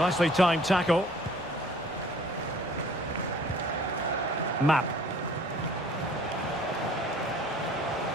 Nicely timed tackle. Map.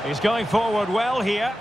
He's going forward well here.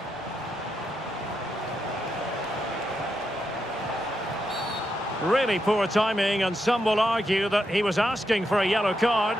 Really poor timing, and some will argue that he was asking for a yellow card.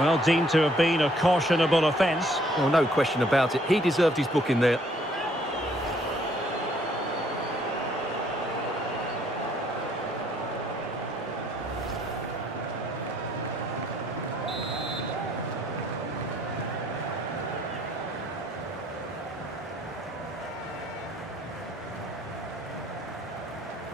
Well, deemed to have been a cautionable offence. Well, no question about it. He deserved his booking there.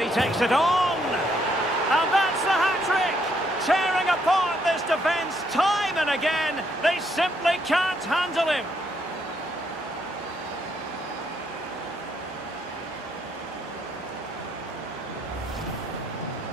And he takes it on! And that's the hat-trick! Tearing apart this defence time and again. They simply can't handle him.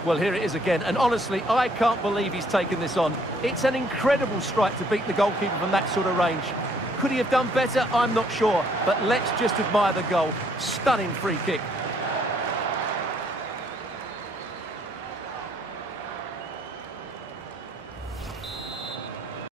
Well, here it is again, and honestly, I can't believe he's taken this on. It's an incredible strike to beat the goalkeeper from that sort of range. Could he have done better? I'm not sure, but let's just admire the goal. Stunning free kick.